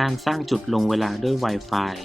การสร้างจุดลงเวลาด้วย Wi-Fi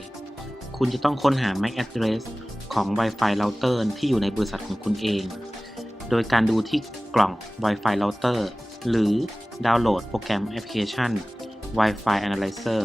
คุณจะต้องค้นหา MAC address ของ Wi-Fi router ที่อยู่ในบริษัทของคุณเอง โดยการดูที่กล่อง Wi-Fi router หรือดาวน์โหลดโปรแกรมแอปพลิเคชัน Wi-Fi Analyzer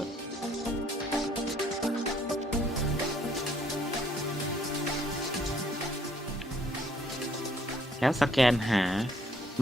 แล้วสแกนหา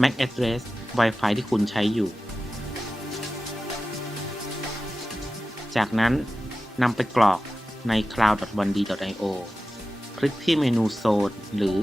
MAC address Wi-Fi ที่คุณใช้อยู่ จากนั้นนำไปกรอกใน cloud.1d.io คลิกที่เมนูโซนหรือ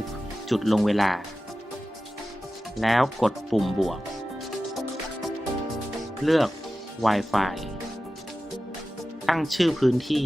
จุดลงเวลา แล้วกดปุ่มบวก เลือก Wi-Fi ตั้งชื่อพื้นที่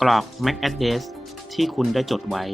กรอก MAC address ที่คุณได้จดไว้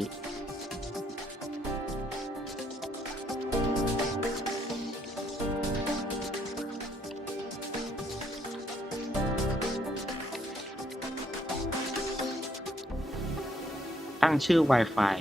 ตั้งชื่อ Wi-Fi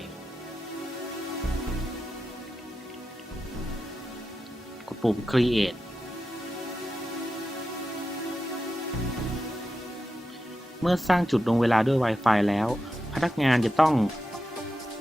กดปุ่ม Create เมื่อสร้างจุดลงเวลาด้วย Wi-Fi แล้ว พนักงานจะต้อง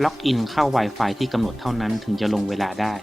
ล็อกอินเข้า Wi-Fi ที่กำหนดเท่านั้นถึงจะลงเวลาได้